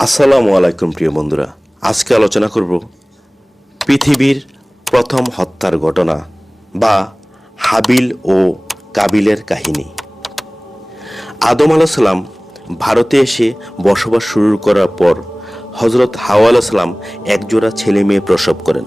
আসসালামু আলাইকুম, প্রিয় বন্ধুরা। আজকে আলোচনা করব পৃথিবীর প্রথম হত্যার ঘটনা বা হাবিল ও কাবিলের কাহিনী। আদম আলাহিসাল্লাম ভারতে এসে বসবাস শুরু করার পর হজরত হাওয়া আলাহিসাল্লাম একজোড়া ছেলে মেয়ে প্রসব করেন।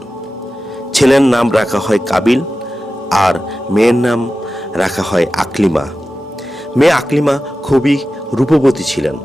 ছেলের নাম রাখা হয় কাবিল আর মেয়ের নাম রাখা হয় আকলিমা। মেয়ে আকলিমা খুবই রূপবতী ছিলেন।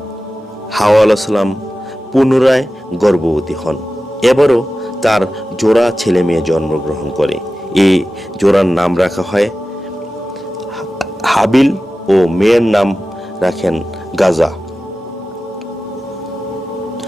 হাওয়া আলাহিসাল্লাম পুনরায় গর্ভবতী হন। এবারও তার জোড়া ছেলে মেয়ে জন্মগ্রহণ করে। এই জোড়ার নাম রাখা হয় হাবিল ও মেয়ের নাম রাখেন গাজা।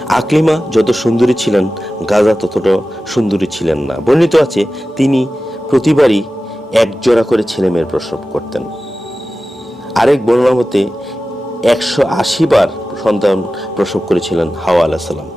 আকলিমা যত সুন্দরী ছিলেন, গাজা ততটা সুন্দরী ছিলেন না। বর্ণিত আছে, তিনি প্রতিবারই এক জোড়া করে ছেলে মেয়ের প্রসব করতেন। আরেক বর্ণনা মতে একশো আশি বার সন্তান প্রসব করেছিলেন হাওয়া আলাহিসাল্লাম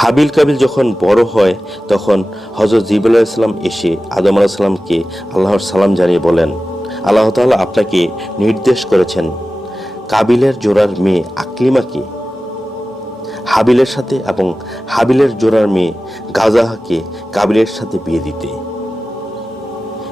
হাবিল কাবিল যখন বড় হয়, তখন হজরত জিবুল আলাইসাল্লাম এসে আদম আলাহিসাল্লামকে আল্লাহর সালাম জানিয়ে বলেন, আল্লাহ তাআলা আপনাকে নির্দেশ করেছেন, কাবিলের জোড়ার মেয়ে আকলিমাকে, হাবিলের সাথে এবং হাবিলের জোড়ার মেয়ে গাজাহাকে কাবিলের সাথে বিয়ে দিতে।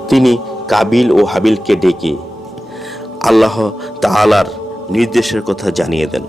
তিনি কাবিল ও হাবিলকে ডেকে আল্লাহ তাআলার নির্দেশের কথা জানিয়ে দেন।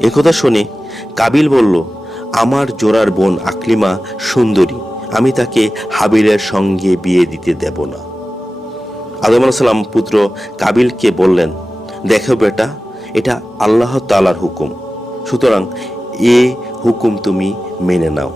একথা শুনে কাবিল বলল, আমার জোড়ার বোন আকলিমা সুন্দরী, আমি তাকে হাবিলের সঙ্গে বিয়ে দিতে দেব না। আদম সালাম পুত্র কাবিলকে বললেন, দেখো বেটা, এটা আল্লাহ তালার হুকুম। সুতরাং এ হুকুম তুমি মেনে নাও।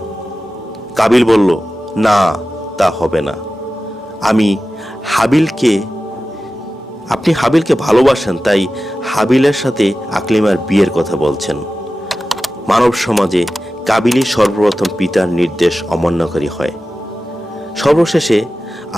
কাবিল বলল, না, তা হবে না। আমি হাবিলকে আপনি হাবিলকে ভালোবাসেন, তাই হাবিলের সাথে আকলিমার বিয়ের কথা বলছেন। মানব সমাজে কাবিলই সর্বপ্রথম পিতার নির্দেশ অমান্যকারী হয়। সর্বশেষে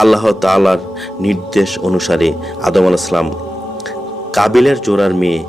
আল্লাহ তালার নির্দেশ অনুসারে আদম আলাইসলাম কাবিলের জোড়ার মেয়ে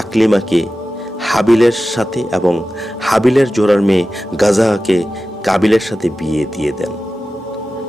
আকলিমাকে হাবিলের সাথে এবং হাবিলের জোড়ার মেয়ে গাজাহাকে কাবিলের সাথে বিয়ে দিয়ে দেন।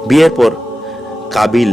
বিয়ের পর কাবিল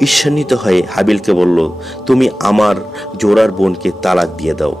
ঈর্ষান্বিত হয়ে হাবিলকে বলল, তুমি আমার জোড়ার বোনকে তালাক দিয়ে দাও।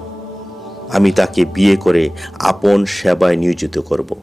আমি তাকে বিয়ে করে আপন সেবায় নিয়োজিত করব।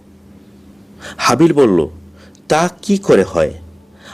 হাবিল বলল, তা কি করে হয়?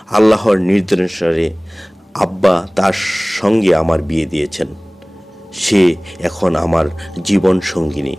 আল্লাহর নির্দেশারে আব্বা তার সঙ্গে আমার বিয়ে দিয়েছেন। সে এখন আমার জীবন সঙ্গিনী।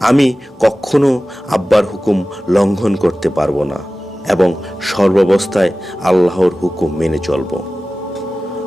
আমি কখনো আব্বার হুকুম লঙ্ঘন করতে পারব না। এবং সর্বাবস্থায় আল্লাহর হুকুম মেনে চলব।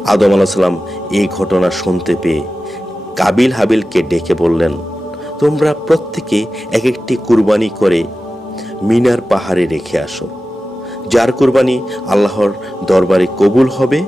আদম আলাহিসাল্লাম এই ঘটনা শুনতে পেয়ে কাবিল হাবিলকে ডেকে বললেন, তোমরা প্রত্যেকে এক একটি কুরবানি করে মিনার পাহাড়ে রেখে আসো। যার কুরবানি আল্লাহর দরবারে কবুল হবে,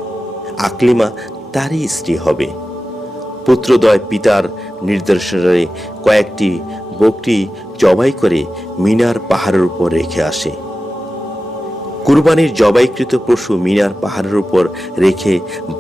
আকলিমা তারই স্ত্রী হবে। পুত্রদয় পিতার নির্দেশনে কয়েকটি বকটি জবাই করে মিনার পাহাড়ের উপর রেখে আসে। কুরবানির জবাইকৃত পশু মিনার পাহাড়ের উপর রেখে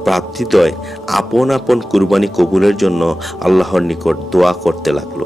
প্রাপ্তিদয় আপন আপন কুরবানি কবুলের জন্য আল্লাহর নিকট দোয়া করতে লাগল।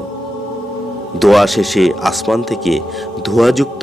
দোয়া শেষে আসমান থেকে ধোঁয়াযুক্ত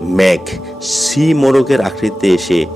মেঘ সি মোরগের আকৃতিতে এসে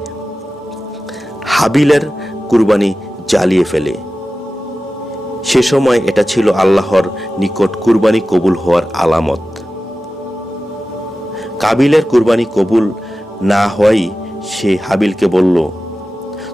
হাবিলের কুরবানি জ্বালিয়ে ফেলে। সে সময় এটা ছিল আল্লাহর নিকট কুরবানি কবুল হওয়ার আলামত। কাবিলের কুরবানি কবুল না হওয়াই সে হাবিলকে বলল,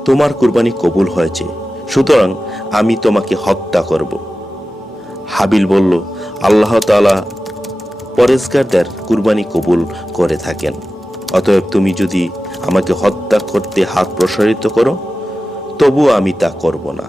তোমার কুরবানি কবুল হয়েছে, সুতরাং আমি তোমাকে হত্যা করব। হাবিল বলল, আল্লাহ তালা পরেশগারদের কুরবানি কবুল করে থাকেন। অতএব তুমি যদি আমাকে হত্যা করতে হাত প্রসারিত করো, তবুও আমি তা করব না।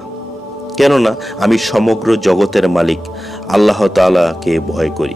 কেননা আমি সমগ্র জগতের মালিক আল্লাহ তালাকে ভয় করি।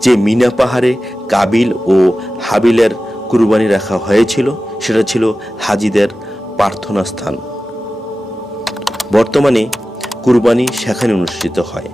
যে মিনা পাহাড়ে কাবিল ও হাবিলের কুরবানি রাখা হয়েছিল, সেটা ছিল হাজিদের প্রার্থনা স্থান। বর্তমানে কুরবানি সেখানে অনুষ্ঠিত হয়।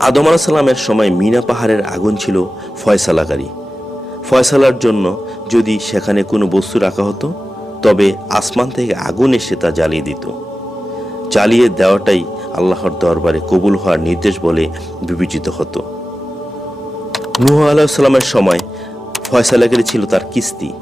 আদম সালামের সময় মিনা পাহাড়ের আগুন ছিল ফয়সালাকারী ফয়সালার জন্য যদি সেখানে কোনো বস্তু রাখা হতো, তবে আসমান থেকে আগুন এসে তা জ্বালিয়ে দিত। জ্বালিয়ে দেওয়াটাই আল্লাহর দরবারে কবুল হওয়ার নির্দেশ বলে বিবেচিত হতো। নুহ আলাহিসাল্লামের সময় ফয়সালাকারী ছিল তার কিস্তি।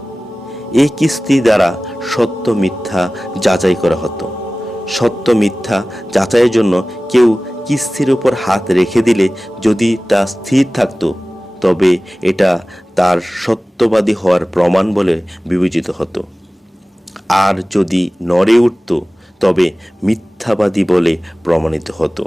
এই কিস্তি দ্বারা সত্য মিথ্যা যাচাই করা হতো। সত্য মিথ্যা যাচাইয়ের জন্য কেউ কিস্তির উপর হাত রেখে দিলে যদি তা স্থির থাকতো, তবে এটা তার সত্যবাদী হওয়ার প্রমাণ বলে বিবেচিত হতো। আর যদি নড়ে উঠত, তবে মিথ্যাবাদী বলে প্রমাণিত হতো।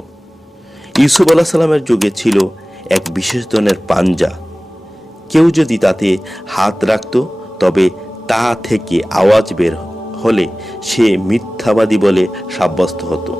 ইউসুফ আলাহ সাল্লামের যুগে ছিল এক বিশেষ ধরনের পাঞ্জা। কেউ যদি তাতে হাত রাখত, তবে তা থেকে আওয়াজ বের হলে সে মিথ্যাবাদী বলে সাব্যস্ত হতো।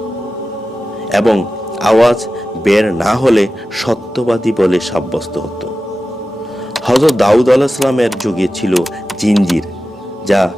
এবং আওয়াজ বের না হলে সত্যবাদী বলে সাব্যস্ত হতো। হজরত দাউদ আলাহিসাল্লামের যুগে ছিল জিঞ্জির, যা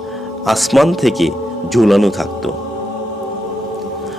আসমান থেকে ঝুলানো থাকতো।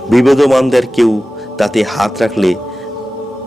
বিবেদমানদের কেউ তাতে হাত রাখলে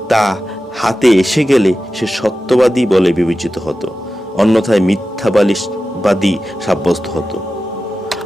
তা হাতে এসে গেলে সে সত্যবাদী বলে বিবেচিত হতো, অন্যথায় মিথ্যাবাদী সাব্যস্ত হতো।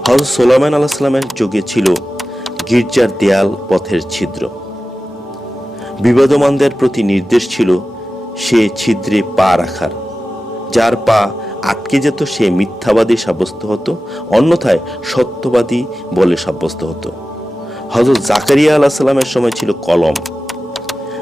হজরত সোলামান আল্লাহ সাল্লামের যুগে ছিল গির্জার দেয়াল পথের ছিদ্র। বিবাদমানদের প্রতি নির্দেশ ছিল সে ছিদ্রে পা রাখার। যার পা আটকে যেত, সে মিথ্যাবাদী সাব্যস্ত হতো, অন্যথায় সত্যবাদী বলে সাব্যস্ত হতো। হজরত জাকারিয়া আলাহ সাল্লামের সময় ছিল কলম।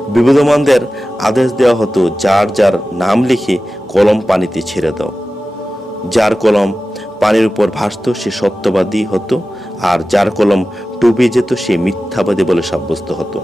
বিবেদমানদের আদেশ দেওয়া হতো, যার যার নাম লিখে কলম পানিতে ছেড়ে দাও। যার কলম পানির উপর ভাসত, সে সত্যবাদী হতো, আর যার কলম ডুবে যেত, সে মিথ্যাবাদী বলে সাব্যস্ত হতো।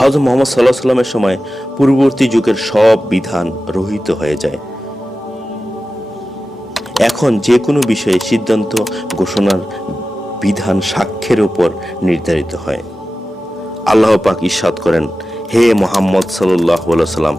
হজরত মোহাম্মদ সাল্লাহ সাল্লামের সময় পূর্ববর্তী যুগের সব বিধান রহিত হয়ে যায়। এখন যে কোনো বিষয়ে সিদ্ধান্ত ঘোষণার বিধান সাক্ষ্যের উপর নির্ধারিত হয়। আল্লাহ পাক ইস্বাদ করেন হে মোহাম্মদ সাল্লাহ সাল্লাম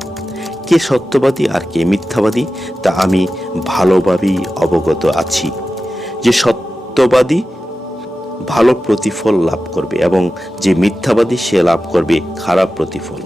কে সত্যবাদী আর কে মিথ্যাবাদী তা আমি ভালোভাবেই অবগত আছি। যে সত্যবাদী ভালো প্রতিফল লাভ করবে এবং যে মিথ্যাবাদী সে লাভ করবে খারাপ প্রতিফল।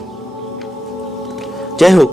যাই হোক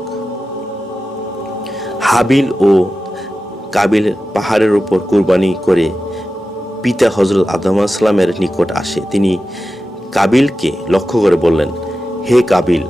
হাবিল ও কাবিল পাহাড়ের উপর কুরবানি করে পিতা হজরত আদম আসলামের নিকট আসে। তিনি কাবিলকে লক্ষ্য করে বললেন হে কাবিল,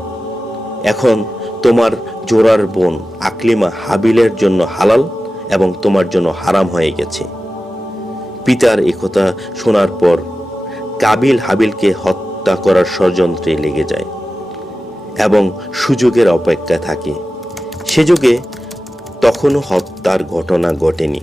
এখন তোমার জোড়ার বোন আকলিমা হাবিলের জন্য হালাল এবং তোমার জন্য হারাম হয়ে গেছে। পিতার একথা শোনার পর কাবিল হাবিলকে হত্যা করার ষড়যন্ত্রে লেগে যায় এবং সুযোগের অপেক্ষায় থাকে। সে যুগে তখনও হত্যার ঘটনা ঘটেনি।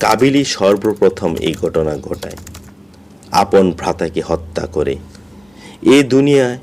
কাবিলই সর্বপ্রথম এই ঘটনা ঘটায়। আপন ভ্রাতাকে হত্যা করে। এ দুনিয়ায়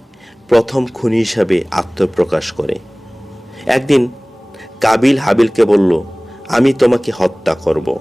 প্রথম খুনি হিসাবে আত্মপ্রকাশ করে। একদিন কাবিল হাবিলকে বলল, আমি তোমাকে হত্যা করব।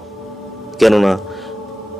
কেননা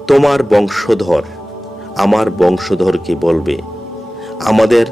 তোমার বংশধর আমার বংশধরকে বলবে, আমাদের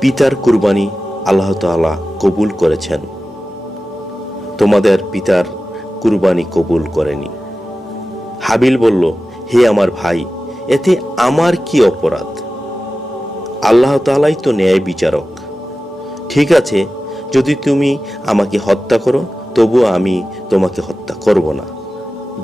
পিতার কুরবানি আল্লাহ তাআলা কবুল করেছেন। তোমাদের পিতার কুরবানি কবুল করেনি। হাবিল বলল, হে আমার ভাই, এতে আমার কি অপরাধ? আল্লাহ তালাই তো ন্যায় বিচারক। ঠিক আছে, যদি তুমি আমাকে হত্যা করো, তবুও আমি তোমাকে হত্যা করব না।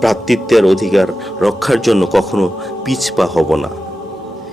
ভ্রাতৃত্বের অধিকার রক্ষার জন্য কখনো পিছপা হব না।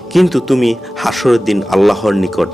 কিন্তু তুমি হাসরের দিন আল্লাহর নিকট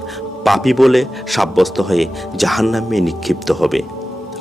পাপি বলে সাব্যস্ত হয়ে জাহান্নামে নিক্ষিপ্ত হবে,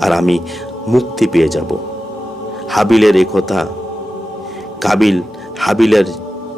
আর আমি মুক্তি পেয়ে যাব। হাবিলের একথা কাবিল হাবিলের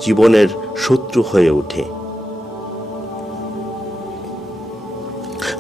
জীবনের শত্রু হয়ে ওঠে।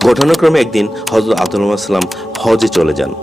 ঘটনাক্রমে একদিন হজরত আদুল্লাহাম হজে চলে যান।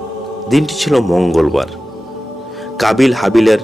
দিনটি ছিল মঙ্গলবার। কাবিল হাবিলের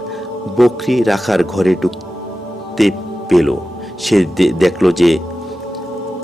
বকরি রাখার ঘরে ঢুকতে পেল। সে দেখল যে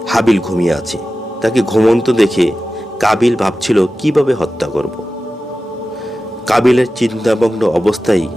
হাবিল ঘুমিয়ে আছে। তাকে ঘুমন্ত দেখে কাবিল ভাবছিল, কীভাবে হত্যা করব? কাবিলের চিন্তামগ্ন অবস্থায়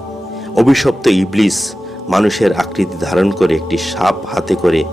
অভিশপ্ত ইবলিস মানুষের আকৃতি ধারণ করে একটি সাপ হাতে করে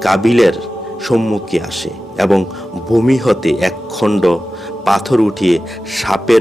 কাবিলের সম্মুখে আসে। এবং ভূমি হতে এক খণ্ড পাথর উঠিয়ে সাপের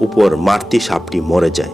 উপর মারতি সাপটি মরে যায়।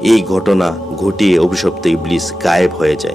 এই ঘটনা ঘটিয়ে অভিশপ্ত ইবলিস গায়েব হয়ে যায়।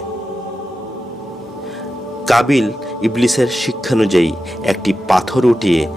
কাবিল ইবলিসের শিক্ষানুযায়ী একটি পাথর উঠিয়ে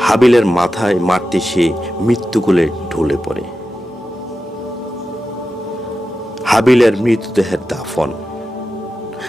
হাবিলের মাথায় মারতে সে মৃত্যুকুলে ঢলে পড়ে। হাবিলের মৃতদেহের দাফন।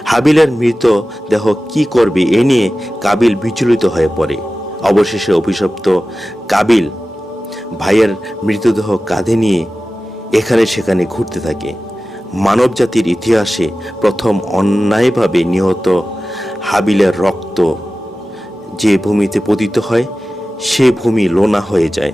হাবিলের মৃতদেহ কি করবে এ নিয়ে কাবিল বিচলিত হয়ে পড়ে। অবশেষে অভিশপ্ত কাবিল ভাইয়ের মৃতদেহ কাঁধে নিয়ে এখানে সেখানে ঘুরতে থাকে। মানব জাতির ইতিহাসে প্রথম অন্যায়ভাবে নিহত হাবিলের রক্ত যে ভূমিতে পতিত হয়, সে ভূমি লোনা হয়ে যায়।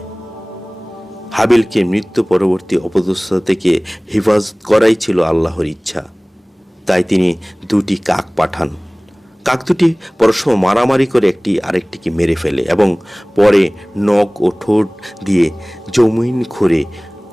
হাবিলকে মৃত্যু পরবর্তী অপদস্থ থেকে হেফাজত করাই ছিল আল্লাহর ইচ্ছা। তাই তিনি দুটি কাক পাঠান। কাক দুটি পরস্পর মারামারি করে একটি আরেকটিকে মেরে ফেলে এবং পরে নখ ও ঠোঁট দিয়ে জমিন খুঁড়ে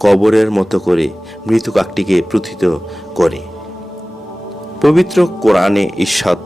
কবরের মতো করে মৃত কাকটিকে প্রথিত করে। পবিত্র কোরআনে ঈর্ষাদ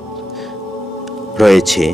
রয়েছে,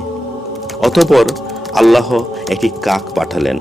অতপর আল্লাহ একটি কাক পাঠালেন,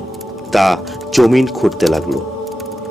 তা জমিন খুঁড়তে লাগল।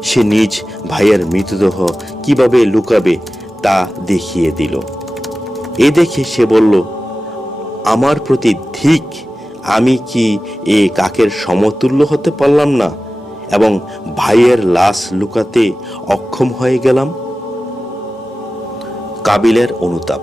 সে নিজ ভাইয়ের মৃতদেহ কীভাবে লুকাবে তা দেখিয়ে দিল। এ দেখে সে বলল, আমার প্রতি ধিক, আমি কি এ কাকের সমতুল্য হতে পারলাম না এবং ভাইয়ের লাশ লুকাতে অক্ষম হয়ে গেলাম? কাবিলের অনুতাপ।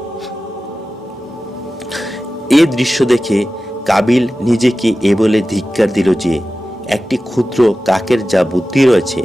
এ দৃশ্য দেখে কাবিল নিজেকে এ বলে ধিক্কার দিল যে, একটি ক্ষুদ্র কাকের যা বুদ্ধি রয়েছে,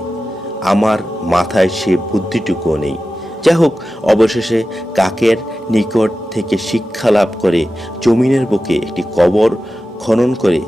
আমার মাথায় সে বুদ্ধিটুকুও নেই। যাই হোক, অবশেষে কাকের নিকট থেকে শিক্ষা লাভ করে জমিনের বুকে একটি কবর খনন করে,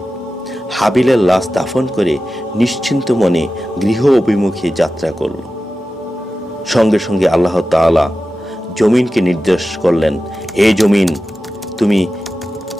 হাবিলের লাশ দাফন করে নিশ্চিন্ত মনে গৃহ অভিমুখে যাত্রা করল। সঙ্গে সঙ্গে আল্লাহ তাআলা জমিনকে নির্দেশ করলেন হে জমিন, তুমি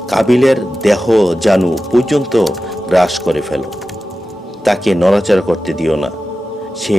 কাবিলের দেহ জানু পর্যন্ত গ্রাস করে ফেলো। তাকে নড়াচড়া করতে দিও না। সে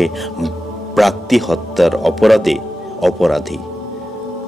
প্রাপ্তি হত্যার অপরাধে অপরাধী।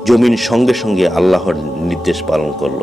জমিন সঙ্গে সঙ্গে আল্লাহর নির্দেশ পালন করল।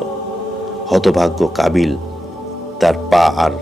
হতভাগ্য কাবিল তার পা আর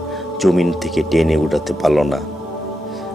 জমিন থেকে টেনে উঠাতে পারল না।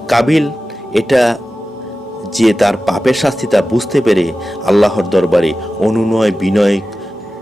কাবিল এটা যে তার পাপের শাস্তি তা বুঝতে পেরে আল্লাহর দরবারে অনুনয় বিনয়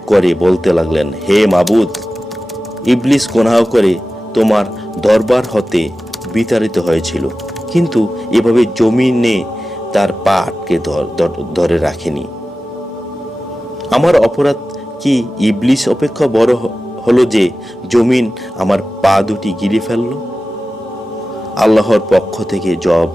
করে বলতে লাগলেন, হে মাবুদ, ইবলিস গোনাহ করে তোমার দরবার হতে বিতাড়িত হয়েছিল। কিন্তু এভাবে জমিনে তার পা আটকে ধর- রাখেনি। আমার অপরাধ কি ইবলিস অপেক্ষা বড় হলো যে জমিন আমার পা দুটি গিরে ফেলল? আল্লাহর পক্ষ থেকে জব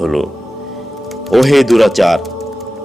হলো, ওহে দুরাচার,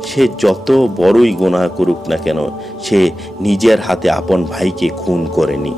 সে যত বড়ই গোনা করুক না কেন, সে নিজের হাতে আপন ভাইকে খুন করেনি।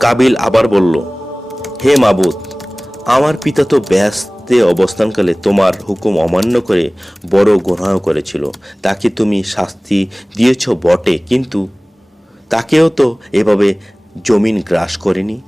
কাবিল আবার বলল, হে মাবুদ আমার পিতা তো ব্যস্তে অবস্থানকালে তোমার হুকুম অমান্য করে বড় গুনাহ করেছিল। তাকে তুমি শাস্তি দিয়েছ বটে, কিন্তু তাকেও তো এভাবে জমিন গ্রাস করেনি।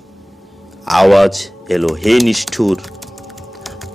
আওয়াজ এলো, হে নিষ্ঠুর,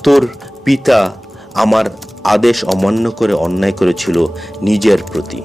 তোর পিতা আমার আদেশ অমান্য করে অন্যায় করেছিল নিজের প্রতি।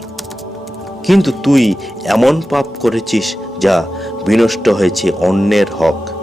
কিন্তু তুই এমন পাপ করেছিস যা বিনষ্ট হয়েছে অন্যের হক।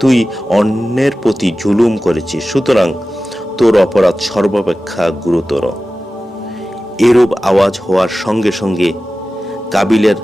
তুই অন্যের প্রতি জুলুম করেছিস। সুতরাং তোর অপরাধ সর্বাপেক্ষা গুরুতর। এরূপ আওয়াজ হওয়ার সঙ্গে সঙ্গে কাবিলের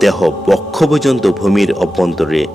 দেহ বক্ষ পর্যন্ত ভূমির অভ্যন্তরে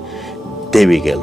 দেবে গেল।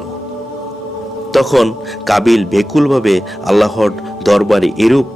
তখন কাবিল বেকুলভাবে আল্লাহর দরবারে এরূপ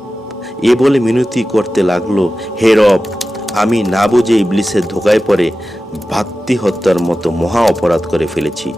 এ বলে মিনতি করতে লাগল, হে রব, আমি না বুঝে ইবলিসের ধোকায় পড়ে ভাতৃ হত্যার মতো মহা অপরাধ করে ফেলেছি।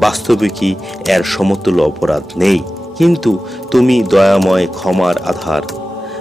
বাস্তবে কি এর সমতুল্য অপরাধ নেই? কিন্তু তুমি দয়াময় ক্ষমার আধার,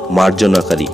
মার্জনাকারী।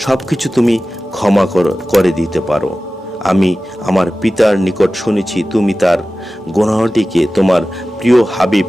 সব কিছু তুমি ক্ষমা কর- দিতে পারো। আমি আমার পিতার নিকট শুনেছি তুমি তার গুনাহটিকে তোমার প্রিয় হাবিব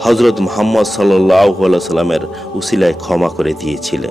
হজরত মোহাম্মদ সাল্লাহ সাল্লামের উসিলায় ক্ষমা করে দিয়েছিলে।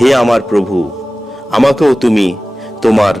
হে আমার প্রভু, আমাকেও তুমি তোমার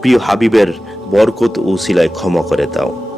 প্রিয় হাবিবের বরকত উসিলায় ক্ষমা করে দাও।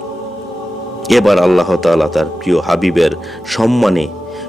এবার আল্লাহ তাআলা তার প্রিয় হাবিবের সম্মানে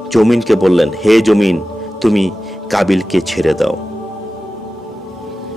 জমিনকে বললেন, হে জমিন, তুমি কাবিলকে ছেড়ে দাও।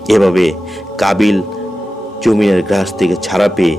এভাবে কাবিল জমিনের গ্রাস থেকে ছাড়া পেয়ে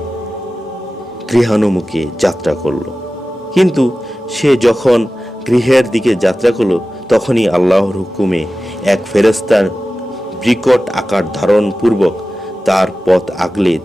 গৃহানুমুখে যাত্রা করল। কিন্তু সে যখন গৃহের দিকে যাত্রা করল, তখনই আল্লাহর হুকুমে এক ফেরেস্তার বিকট আকার ধারণ পূর্বক তার পথ আগলে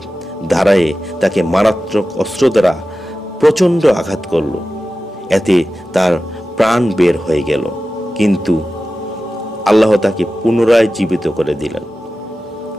দাঁড়ায়ে তাকে মারাত্মক অস্ত্র দ্বারা প্রচণ্ড আঘাত করল। এতে তার প্রাণ বের হয়ে গেল। কিন্তু আল্লাহ তাকে পুনরায় জীবিত করে দিলেন।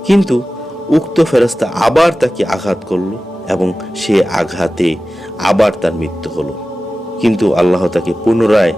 কিন্তু উক্ত ফেরস্তা আবার তাকে আঘাত করল এবং সে আঘাতে আবার তার মৃত্যু হলো। কিন্তু আল্লাহ তাকে পুনরায়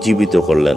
জীবিত করলেন।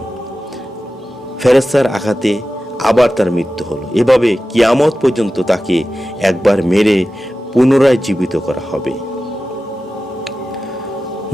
ফেরেস্তার আঘাতে আবার তার মৃত্যু হলো। এভাবে কিয়ামত পর্যন্ত তাকে একবার মেরে পুনরায় জীবিত করা হবে।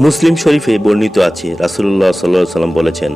মুসলিম শরীফে বর্ণিত আছে রাসুল্লাহ সাল্লাহ সাল্লাম বলেছেন,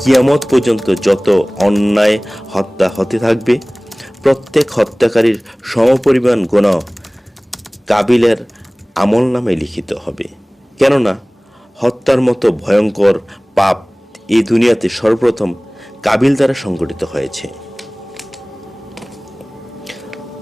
কিয়ামত পর্যন্ত যত অন্যায় হত্যা হতে থাকবে, প্রত্যেক হত্যাকারীর সমপরিমাণ গোনা কাবিলের আমল নামে লিখিত হবে। কেননা, হত্যার মতো ভয়ঙ্কর পাপ এই দুনিয়াতে সর্বপ্রথম কাবিল দ্বারা সংগঠিত হয়েছে।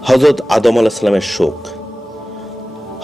হজরত আদম আলাহিসাল্লামের শোক।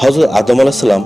হজরত আদম আলাহিসাল্লাম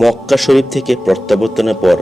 মক্কা শরীফ থেকে প্রত্যাবর্তনের পর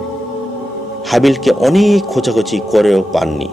হাবিলকে অনেক খোঁজাখুঁজি করেও পাননি।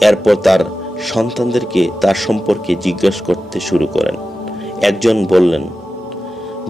এরপর তার সন্তানদেরকে তার সম্পর্কে জিজ্ঞাসা করতে শুরু করেন। একজন বললেন,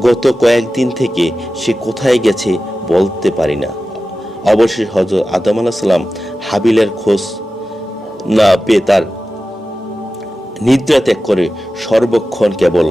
গত কয়েকদিন থেকে সে কোথায় গেছে বলতে পারি না। অবশেষে হজরত আদম সাল্লাম হাবিলের খোঁজ না পেয়ে তার নিদ্রা ত্যাগ করে সর্বক্ষণ কেবল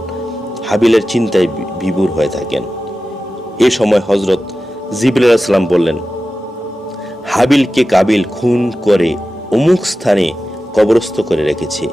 হাবিলের চিন্তায় বিভোর হয়ে থাকেন। এ সময় হজরত জিবুল আসলাম বললেন, হাবিলকে কাবিল খুন করে অমুক স্থানে কবরস্থ করে রেখেছে।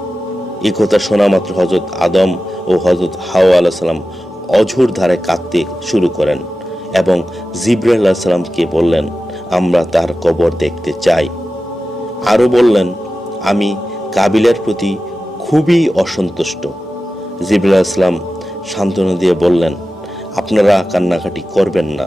এ কথা শোনা মাত্র হজরত আদম ও হজরত হাওয়া আলাহ সাল্লাম অঝোর ধারে কাঁদতে শুরু করেন এবং জিব্রাহ আলাহ সাল্লামকে বললেন, আমরা তার কবর দেখতে চাই। আরও বললেন, আমি কাবিলের প্রতি খুবই অসন্তুষ্ট। জিবুল ইসলাম সান্ত্বনা দিয়ে বললেন আপনারা কান্নাকাটি করবেন না।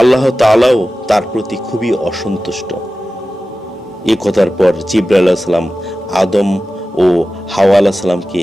আল্লাহ তাআলাও তার প্রতি খুবই অসন্তুষ্ট। এ কথার পর জিব্রাইল সালাম আদম ও হাওয়া আলাহ সালামকে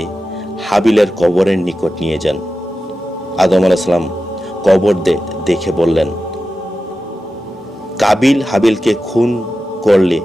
হাবিলের কবরের নিকট নিয়ে যান। আদম আলাহ সালাম কবর দেখে বললেন, কাবিল হাবিলকে খুন করলে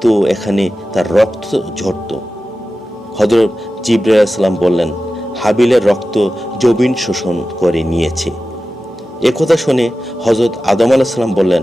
তো এখানে তার রক্ত ঝরত। হজরত জিব্রাইল বললেন হাবিলের রক্ত জবিন শোষণ করে নিয়েছে। একথা শুনে হজরত আদম আলাহিসাল্লাম বললেন,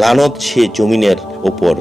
লানত সে জমিনের ওপর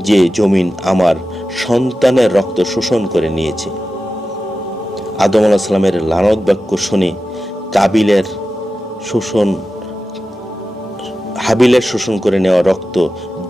যে জমিন আমার সন্তানের রক্ত শোষণ করে নিয়েছে। আদম আলাহিসাল্লামের লানত বাক্য শুনে কাবিলের শোষণ, হাবিলের শোষণ করে নেওয়া রক্ত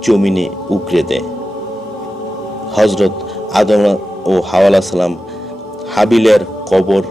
জমিনে উকড়ে দেয়। হজরত আদম ও হাওয়ালা সালাম হাবিলের কবর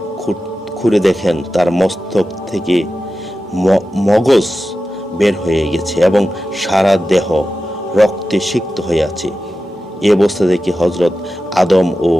খুঁড়ে দেখেন তার মস্তক থেকে মগজ বের হয়ে গেছে এবং সারা দেহ রক্তে সিক্ত হয়ে আছে। এ অবস্থা দেখে হজরত আদম ও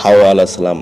হাওয়া আলাহ সালাম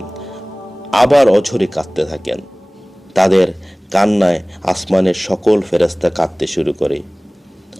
আবার অঝরে কাঁদতে থাকেন। তাদের কান্নায় আসমানের সকল ফেরাস্তা কাঁদতে শুরু করে।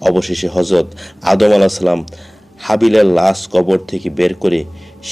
অবশেষে হজরত আদম আলাহ সালাম হাবিলের লাশ কবর থেকে বের করে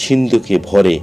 সিন্ধুকে ভরে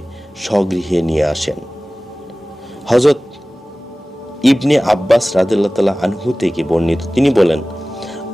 স্বগৃহে নিয়ে আসেন। হজরত ইবনে আব্বাস রাদিল্লাহ তালা আনহু থেকে বর্ণিত। তিনি বলেন,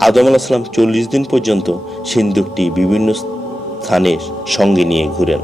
আদম আলাহ সালাম চল্লিশ দিন পর্যন্ত সিন্দুকটি বিভিন্ন স্থানে সঙ্গে নিয়ে ঘুরেন।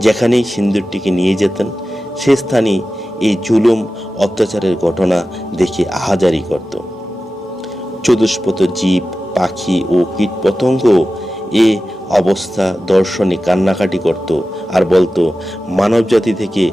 যেখানেই সিন্দুরটিকে নিয়ে যেতেন, সে স্থানে এই জুলুম, অত্যাচারের ঘটনা দেখে আহাজারি করত। চতুষ্পত জীব, পাখি ও কীট পতঙ্গ এ অবস্থা দর্শনে কান্নাকাটি করত আর বলতো, মানবজাতি থেকে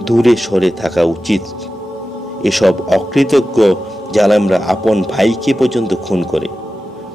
দূরে সরে থাকা উচিত। এসব অকৃতজ্ঞ জালামরা আপন ভাইকে পর্যন্ত খুন করে।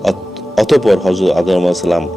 অত- অতঃপর হজরত আদম সালাম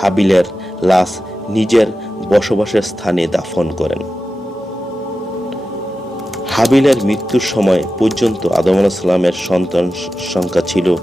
হাবিলের লাশ নিজের বসবাসের স্থানে দাফন করেন। হাবিলের মৃত্যুর সময় পর্যন্ত আদম সালামের সন্তান সংখ্যা ছিল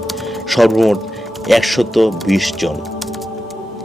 সর্বমোট একশত বিশ জন।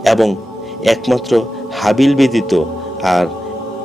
এবং একমাত্র হাবিল ব্যতীত আর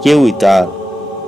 কেউই তার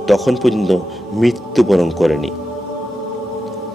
তখন পর্যন্ত মৃত্যুবরণ করেনি।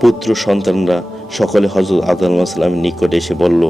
পুত্র সন্তানরা সকলে হজরত আদালামের নিকটে এসে বলল,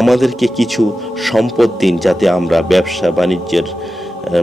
আমাদেরকে কিছু সম্পদ দিন যাতে আমরা ব্যবসা বাণিজ্যের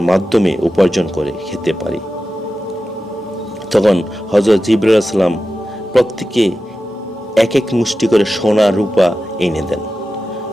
মাধ্যমে উপার্জন করে খেতে পারি। তখন হজরত জিবরুল আসলাম প্রত্যেকে এক এক মুষ্টি করে সোনা, রূপা এনে দেন।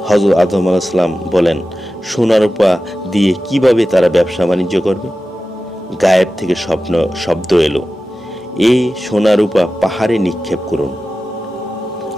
হজরত আদম আলাহিসাম বলেন, সোনা, রূপা দিয়ে কীভাবে তারা ব্যবসা বাণিজ্য করবে? গায়েব থেকে স্বপ্ন, শব্দ এলো। এই সোনারূপা পাহাড়ে নিক্ষেপ করুন।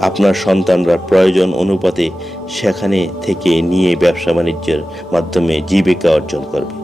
আপনার সন্তানরা প্রয়োজন অনুপাতে সেখানে থেকে নিয়ে ব্যবসা বাণিজ্যের মাধ্যমে জীবিকা অর্জন করবে।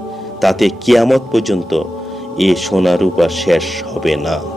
তাতে কিয়ামত পর্যন্ত এ সোনারূপা শেষ হবে না।